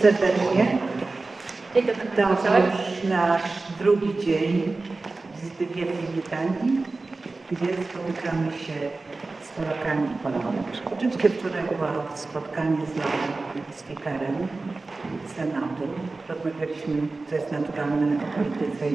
serdecznie. To już nasz drugi dzień wizyty w Wielkiej Brytanii, gdzie spotykamy się z Polakami i Polakami. Oczywiście wczoraj było spotkanie z nowym speakerem Senatu. Rozmawialiśmy, co jest naturalne, o polityce i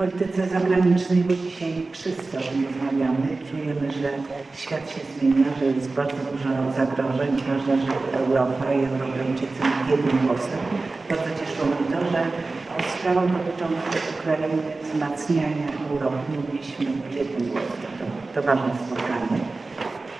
polityce zagranicznej, bo dzisiaj wszyscy o tym rozmawiamy. Czujemy, że świat się zmienia, że jest bardzo dużo zagrożeń. Ważne, że Europa i Europejczycy jednym głosem. Bardzo cieszą mnie to, że o sprawach dotyczących Ukrainy, wzmacniania Europy mówiliśmy jednym głosem. To, to ważne spotkanie.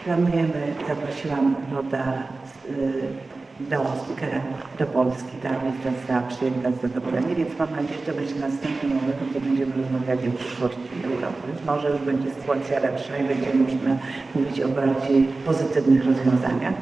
Planujemy, zaprosiłam Roda y, do speakera do Polski, ta lista została przyjęta z zadowoleniem, więc mam nadzieję, że to będzie następny moment, gdzie będziemy rozmawiać o przyszłości Europy. Może już będzie sytuacja lepsza i będziemy można mówić o bardziej pozytywnych rozwiązaniach,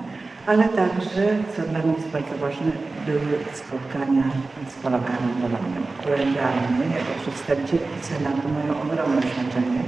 ale także, co dla mnie jest bardzo ważne, były spotkania z Polakami Polakami, które dla mnie, jako przedstawicielki Senatu, mają ogromne znaczenie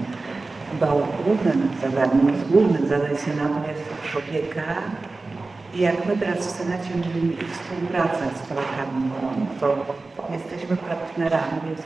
bo głównym zadaniem, z głównych zadań Senatu jest i jak my teraz w Senacie mówimy współpraca z Polakami bo jesteśmy partnerami, więc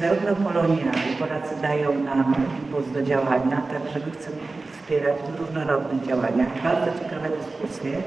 zarówno Polonia i Polacy dają nam impuls do działania, także my chcemy wspierać w różnorodnych działaniach. Bardzo ciekawe dyskusje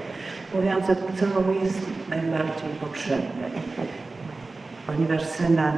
mówiące, co jest najbardziej potrzebne ponieważ Senat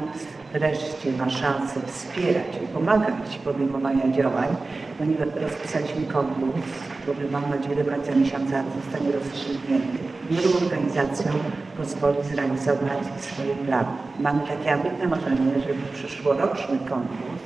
wreszcie ma szansę wspierać i pomagać podejmowania działań, ponieważ rozpisaliśmy konkurs, który mam nadzieję do końca miesiąca zostanie rozstrzygnięty. Wielu organizacjom pozwoli zrealizować swoje plany. Mamy takie ambitne marzenie, żeby przyszłoroczny konkurs,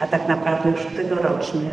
a tak naprawdę już tegoroczny,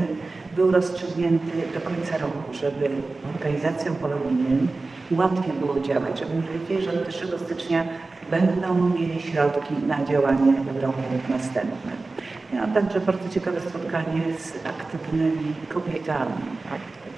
był rozstrzygnięty do końca roku, żeby organizacjom polonijnym łatwiej było działać, żeby wiedzieli, że od 1 stycznia będą mieli środki na działanie w roku następnym. Miałam także bardzo ciekawe spotkanie z aktywnymi kobietami,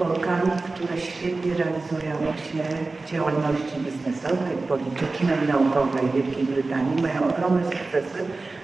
Polkami, które świetnie realizują się w działalności biznesowej, politycznej, naukowej w Wielkiej Brytanii, mają ogromne sukcesy,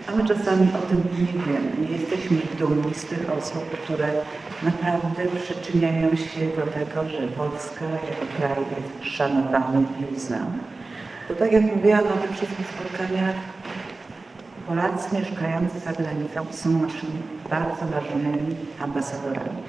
a my czasami o tym nie wiemy. Nie jesteśmy dumni z tych osób, które naprawdę przyczyniają się do tego, że Polska jako kraj jest szanowany i uznany. To tak jak mówiłam na tych wszystkich spotkaniach, Polacy mieszkający za granicą są naszymi bardzo ważnymi ambasadorami,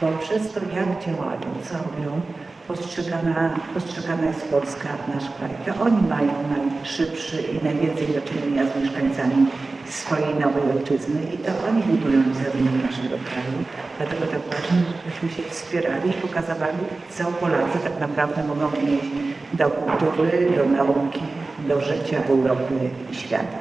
bo przez to, jak działają, co robią, postrzegana, postrzegana jest Polska, nasz kraj. To oni mają najszybszy i najwięcej do czynienia z mieszkańcami swojej nowej ojczyzny i to oni budują wizerunek naszego kraju. Dlatego tak ważne, żebyśmy się wspierali i pokazywali, co Polacy tak naprawdę mogą wnieść do kultury, do nauki, do życia w Europie i świata.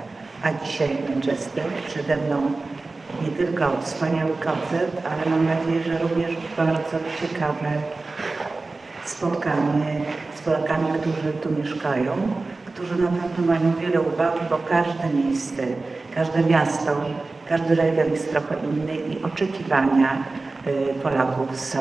A dzisiaj Manchester przede mną nie tylko wspaniały koncert, ale mam nadzieję, że również bardzo ciekawe spotkanie z Polakami, którzy tu mieszkają, którzy naprawdę mają wiele uwagi, bo każde miejsce, każde miasto, każdy region jest trochę inny i oczekiwania y, Polaków są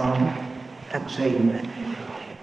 także inne.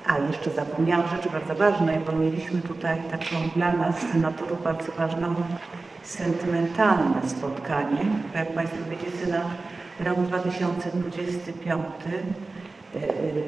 A jeszcze zapomniałam rzeczy bardzo ważnej, bo mieliśmy tutaj taką dla nas, senatorów, bardzo ważną, sentymentalne spotkanie. Bo jak Państwo wiecie, Senat rok 2025 y, y,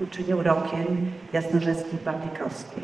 uczynił rokiem Jasnorzewskiej Pawlikowskiej.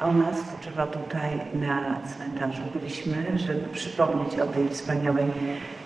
A u nas spoczywa tutaj na cmentarzu. Byliśmy, żeby przypomnieć o tej wspaniałej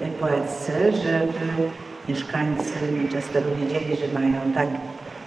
e, poetce, żeby mieszkańcy Manchesteru wiedzieli, że mają tak,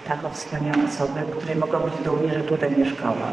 taką wspaniałą osobę, której mogą być dumni, że tutaj mieszkała.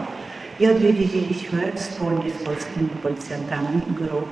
I odwiedziliśmy wspólnie z polskimi policjantami grup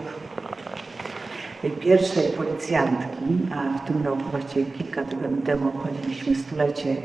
pierwszej policjantki, a w tym roku, właściwie kilka tygodni temu obchodziliśmy stulecie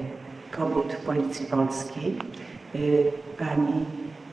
kobiet w Policji Polskiej. Y, Pani,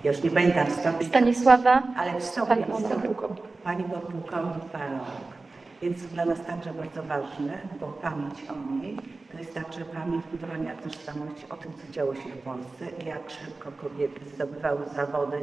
już nie pamiętam stopnia, Stanisława ale w stopniu Pani. Pani podpułkownik Palok. Więc dla nas także bardzo ważne, bo pamięć o niej to jest także pamięć budowania tożsamości o tym, co działo się w Polsce, jak szybko kobiety zdobywały zawody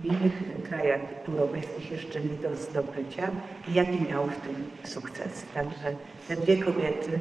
w innych krajach europejskich jeszcze nie do zdobycia i jaki miały w tym sukces. Także te dwie kobiety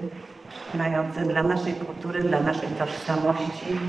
mające dla naszej kultury, dla naszej tożsamości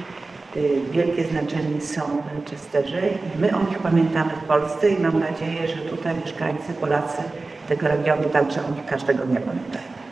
wielkie znaczenie są w Manchesterze i my o nich pamiętamy w Polsce i mam nadzieję, że tutaj mieszkańcy, Polacy tego regionu także o nich każdego dnia pamiętają.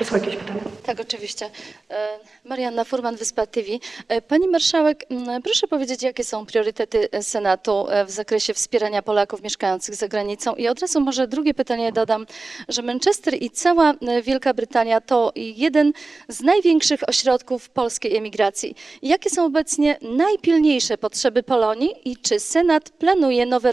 Czy są jakieś pytania? Tak, oczywiście. E, Marianna Furman, Wyspa TV. E, Pani Marszałek, proszę powiedzieć, jakie są priorytety Senatu e, w zakresie wspierania Polaków mieszkających za granicą? I od razu może drugie pytanie dodam, że Manchester i cała Wielka Brytania to jeden z największych ośrodków polskiej emigracji. Jakie są obecnie najpilniejsze potrzeby Polonii i czy Senat planuje nowe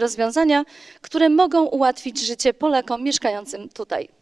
rozwiązania, które mogą ułatwić życie Polakom mieszkającym tutaj?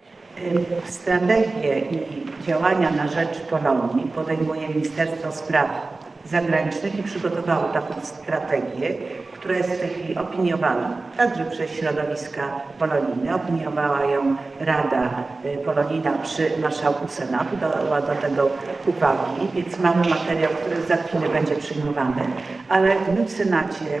Strategie i działania na rzecz Polonii podejmuje Ministerstwo Spraw Zagranicznych i przygotowało taką strategię, która jest w tej chwili opiniowana także przez środowiska polonijne. Opiniowała ją Rada y, Polonijna przy Marszałku Senatu, dała do tego uwagi, więc mamy materiał, który za chwilę będzie przyjmowany. Ale my w Senacie,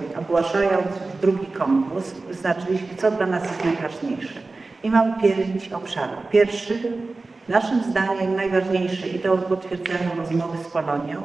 ogłaszając drugi konkurs, wyznaczyliśmy, co dla nas jest najważniejsze. I mamy pięć obszarów. Pierwszy, naszym zdaniem najważniejszy, i to potwierdzają rozmowy z Polonią,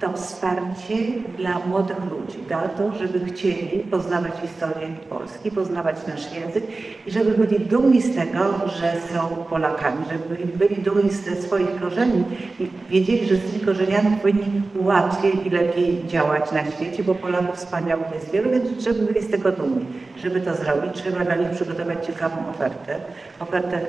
to wsparcie dla młodych ludzi, dla to, żeby chcieli poznawać historię Polski, poznawać nasz język i żeby byli dumni z tego, że są Polakami, żeby byli dumni ze swoich korzeni i wiedzieli, że z tymi korzeniami powinni łatwiej i lepiej działać na świecie, bo Polaków wspaniałych jest wielu, więc żeby byli z tego dumni. Żeby to zrobić, trzeba dla nich przygotować ciekawą ofertę, ofertę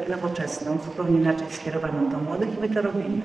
nowoczesną, zupełnie inaczej skierowaną do młodych i my to robimy.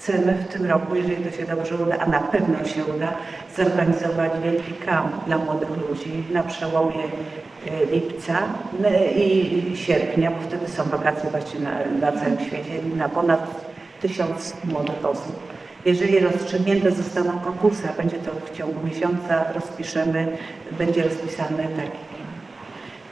Chcemy w tym roku, jeżeli to się dobrze uda, a na pewno się uda, zorganizować wielki kamp dla młodych ludzi na przełomie e, lipca e, i sierpnia, bo wtedy są wakacje właściwie na, na całym świecie, na ponad tysiąc młodych osób. Jeżeli rozstrzygnięte zostaną konkursy, a będzie to w ciągu miesiąca, rozpiszemy, będzie rozpisany taki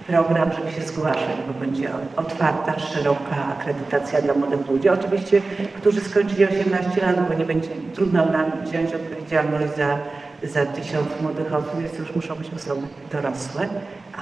program, żeby się zgłaszać, bo będzie otwarta, szeroka akredytacja dla młodych ludzi. Oczywiście, którzy skończyli 18 lat, bo nie będzie trudno nam wziąć odpowiedzialność za, za tysiąc młodych osób, więc już muszą być osoby dorosłe,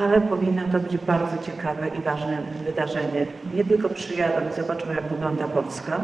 ale powinno to być bardzo ciekawe i ważne wydarzenie. Nie tylko przyjadą i zobaczą, jak wygląda Polska,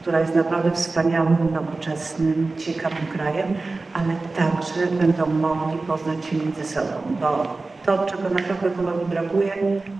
która jest naprawdę wspaniałym, nowoczesnym, ciekawym krajem, ale także będą mogli poznać się między sobą, bo to, czego naprawdę Polonii brakuje,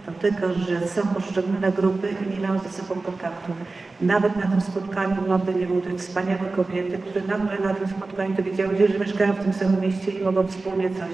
to tylko, że są poszczególne grupy i nie mają ze sobą kontaktu. Nawet na tym spotkaniu w Londynie były te wspaniałe kobiety, które nagle na tym spotkaniu dowiedziały się, że mieszkają w tym samym mieście i mogą wspólnie coś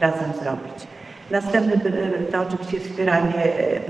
razem zrobić. Następne by- to oczywiście wspieranie, e,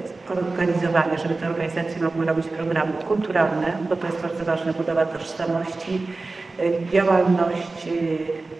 organizowanie, żeby te organizacje mogły robić programy kulturalne, bo to jest bardzo ważne, budowa tożsamości, e, działalność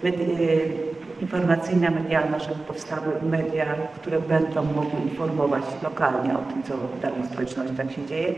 e, e, informacyjna, medialna, żeby powstały media, które będą mogły informować lokalnie o tym, co w danej społeczności tam się dzieje.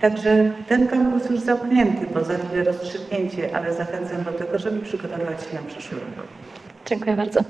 Także ten konkurs już zamknięty, bo za chwilę rozstrzygnięcie, ale zachęcam do tego, żeby przygotować się na przyszły rok. Dziękuję bardzo.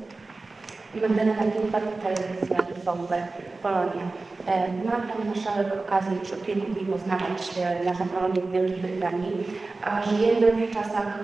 Magdalena Gilbert, telewizja TVP Polonia. E, Ma Pani Marszałek okazję od kilku dni poznawać e, naszą Polonię w Wielkiej Brytanii, a żyjemy w czasach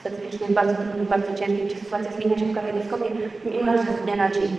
specyficznych, bardzo trudnych, bardzo ciężkich, gdzie sytuacja zmienia się w kalejdoskopie, niemalże z dnia na dzień.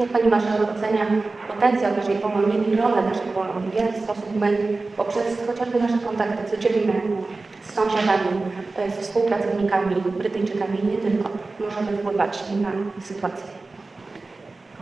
Jak Pani Marszałek ocenia potencjał naszej Polonii rolę naszej Polonii? W jaki sposób my poprzez chociażby nasze kontakty codzienne z sąsiadami, e, ze współpracownikami, Brytyjczykami nie tylko, możemy wpływać na sytuację?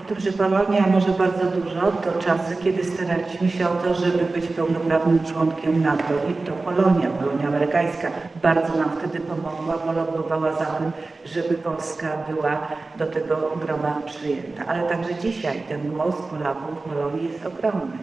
Że Polonia może bardzo dużo, to czasy, kiedy staraliśmy się o to, żeby być pełnoprawnym członkiem NATO i to Polonia, Polonia amerykańska bardzo nam wtedy pomogła, bo lobbowała za tym, żeby Polska była do tego grona przyjęta. Ale także dzisiaj ten głos Polaków w Polonii jest ogromny.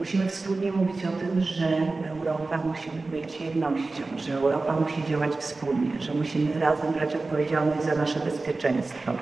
Musimy wspólnie mówić o tym, że Europa musi być jednością, że Europa musi działać wspólnie, że musimy razem brać odpowiedzialność za nasze bezpieczeństwo,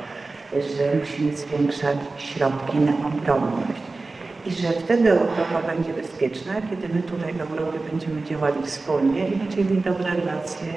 że musimy zwiększać środki na obronność. I że wtedy Europa będzie bezpieczna, kiedy my tutaj w Europie będziemy działali wspólnie i będziemy mieli dobre relacje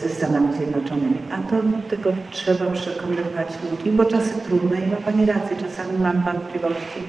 ze Stanami Zjednoczonymi. A to tylko trzeba przekonywać ludzi, bo czasy trudne i ma Pani rację, czasami mam wątpliwości,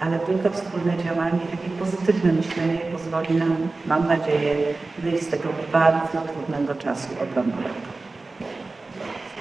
ale tylko wspólne działanie, takie pozytywne myślenie pozwoli nam, mam nadzieję, wyjść z tego bardzo trudnego czasu obronnego.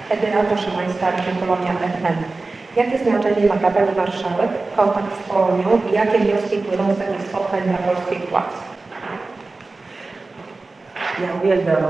Edyna Szymańska, Polonia FM. Jakie znaczenie ma Pani Marszałek kontakt z Polonią i jakie wnioski płyną z takich spotkań dla polskich władz? Ja uwielbiam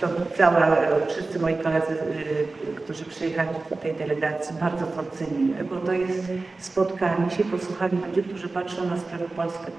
zresztą cała, wszyscy moi koledzy, y, którzy przyjechali do tej delegacji, bardzo to cenimy, bo to jest spotkanie się, posłuchali ludzi, którzy patrzą na sprawy polskie,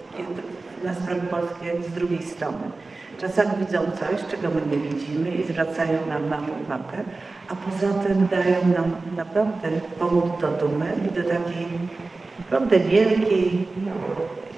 na sprawy polskie z drugiej strony. Czasami widzą coś, czego my nie widzimy i zwracają nam na to uwagę, a poza tym dają nam naprawdę powód do dumy i do takiej naprawdę wielkiej, do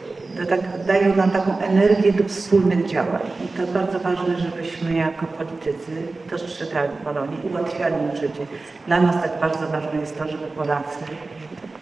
tak, dają nam taką energię do wspólnych działań. I to bardzo ważne, żebyśmy jako politycy dostrzegali Polonię ułatwiali im życie. Dla nas tak bardzo ważne jest to, żeby Polacy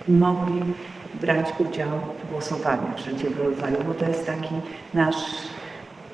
mogli brać udział w głosowaniach wszelkiego rodzaju, bo to jest taki nasz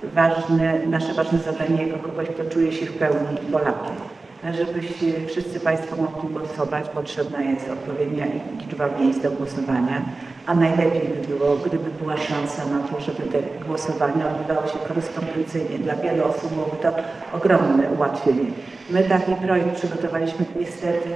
ważne, nasze ważne zadanie jako kogoś, kto czuje się w pełni Polakiem. Żebyście wszyscy Państwo mogli głosować, potrzebna jest odpowiednia liczba miejsc do głosowania, a najlepiej by było, gdyby była szansa na to, żeby te głosowania odbywało się korespondencyjnie. Dla wielu osób byłoby to ogromne ułatwienie. My taki projekt przygotowaliśmy, niestety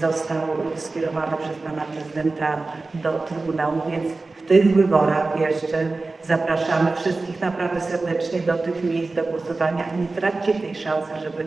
został skierowany przez Pana Prezydenta do Trybunału, więc w tych wyborach jeszcze zapraszamy wszystkich naprawdę serdecznie do tych miejsc do głosowania. Nie traćcie tej szansy, żeby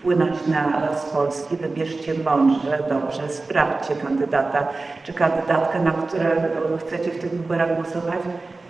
wpłynąć na los Polski. Wybierzcie mądrze, dobrze, sprawdźcie kandydata czy kandydatkę, na którego chcecie w tych wyborach głosować,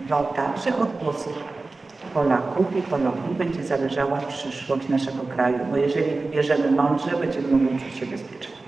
bo także od głosów Polaków i Polonii będzie zależała przyszłość naszego kraju, bo jeżeli wybierzemy mądrze, będziemy mogli czuć się bezpiecznie.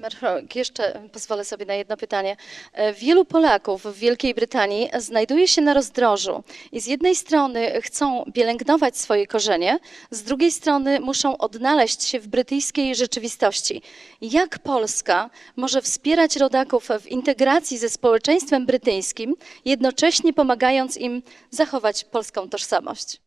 Marszałek, jeszcze pozwolę sobie na jedno pytanie. E, Wielu Polaków w Wielkiej Brytanii znajduje się na rozdrożu i z jednej strony chcą pielęgnować swoje korzenie, z drugiej strony muszą odnaleźć się w brytyjskiej rzeczywistości. Jak Polska może wspierać rodaków w integracji ze społeczeństwem brytyjskim, jednocześnie pomagając im zachować polską tożsamość?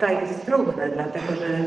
To jest trudne, dlatego że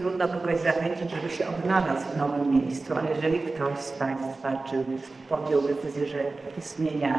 trudno kogoś zachęcić, żeby się odnalazł w nowym miejscu, ale jeżeli ktoś z Państwa czy podjął decyzję, że zmienia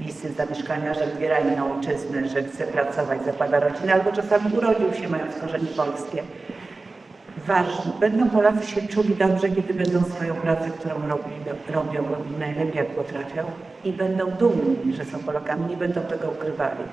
miejsce zamieszkania, że wybiera inną ojczyznę, że chce pracować, zakłada rodzinę, albo czasami urodził się mając korzenie polskie, ważne. Będą Polacy się czuli dobrze, kiedy będą swoją pracę, którą robi, robią, robią najlepiej jak potrafią i będą dumni, że są Polakami, nie będą tego ukrywali.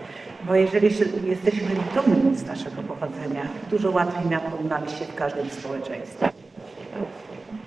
Bo jeżeli jesteśmy dumni z naszego pochodzenia, dużo łatwiej nam się w każdym społeczeństwie.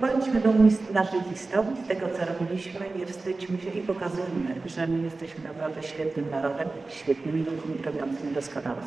Bądźmy dumni z naszej historii, z tego, co robiliśmy, nie wstydźmy się i pokazujmy, że my jesteśmy naprawdę świetnym narodem, świetnymi ludźmi robiącymi doskonałe,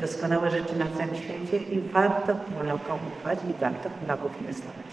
doskonałe rzeczy na całym świecie i warto Polakom ufać i warto Polaków inwestować.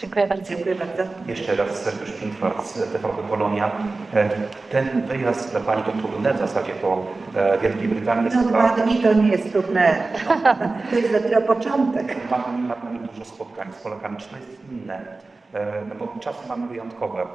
Dziękuję bardzo. Dziękuję bardzo. Jeszcze raz Sergiusz Pintwart z TVP Polonia. E, Ten wyjazd dla Pani to trudne w zasadzie po e, Wielkiej Brytanii. No dwa dni to nie jest trudne. To jest dopiero początek. ma Pani, ma Pani dużo spotkań z Polakami. Czy to jest inne? E, No bo czasy mamy wyjątkowe.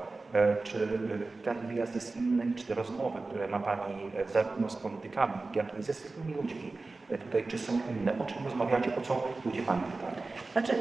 Czy ten wyjazd jest inny, czy te rozmowy, które ma Pani zarówno z politykami, jak i ze zwykłymi ludźmi tutaj, czy są inne? O czym rozmawiacie? O co ludzie Pani pytają? Znaczy,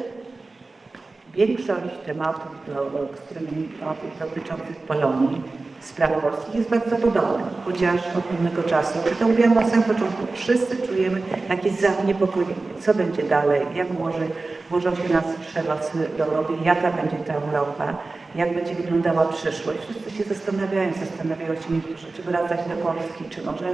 większość tematów, do, z którymi o- dotyczących Polonii, spraw polskich jest bardzo podobna, chociaż od pewnego czasu, czy to mówiłam na samym początku, wszyscy czujemy takie zaniepokojenie, co będzie dalej, jak może, włożą się nas losy do Europy, jaka będzie ta Europa, jak będzie wyglądała przyszłość. Wszyscy się zastanawiają, zastanawiają się niektórzy, czy wracać do Polski, czy może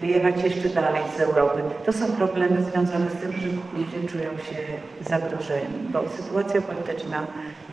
wyjechać jeszcze dalej z Europy. To są problemy związane z tym, że ludzie czują się zagrożeni, bo sytuacja polityczna,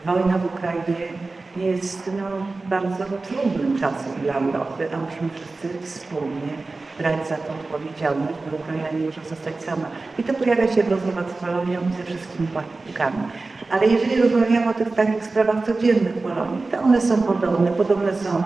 wojna w Ukrainie jest no, bardzo trudnym czasem dla Europy, a musimy wszyscy wspólnie brać za to odpowiedzialność, bo Ukraina nie może zostać sama. I to pojawia się w rozmowach z Polonią i ze wszystkimi Polakami. Ale jeżeli rozmawiamy o tych takich sprawach codziennych Polonii, to one są podobne. Podobne są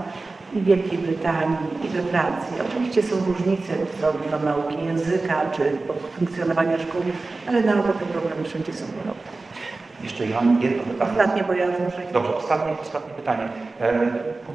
i w Wielkiej Brytanii, i we Francji. Oczywiście są różnice zarówno nauki języka, czy funkcjonowania szkół, ale nauka te problemy wszędzie są podobne. Jeszcze jedno pytanie. Ostatnie, bo ja muszę... Dobrze, ostatnie, ostatnie pytanie. E,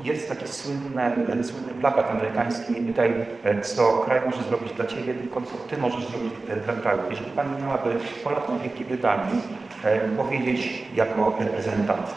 Jest taki słynny, słynny plakat amerykański tutaj, e, co kraj może zrobić dla Ciebie, tylko co Ty możesz zrobić dla kraju. Jeżeli Pani miałaby Polakom Wielkiej Brytanii e, powiedzieć jako reprezentant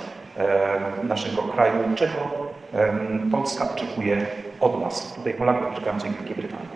naszego kraju, czego Polska oczekuje od nas, tutaj Polaków mieszkających w Wielkiej Brytanii.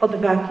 odwagi,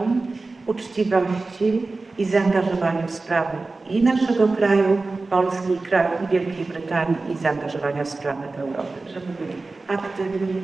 uczciwości i zaangażowania w sprawy i naszego kraju, Polski, i kraju i Wielkiej Brytanii i zaangażowania w sprawy Europy, żeby byli aktywni,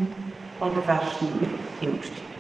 odważni i uczciwi.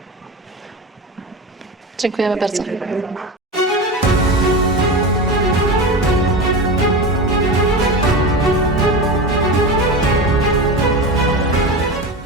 Dziękujemy bardzo.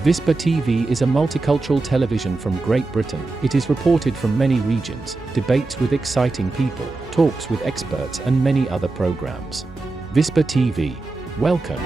Vispa TV is a multicultural television from Great Britain. It is reported from many regions, debates with exciting people, talks with experts, and many other programs. Vispa TV. Welcome.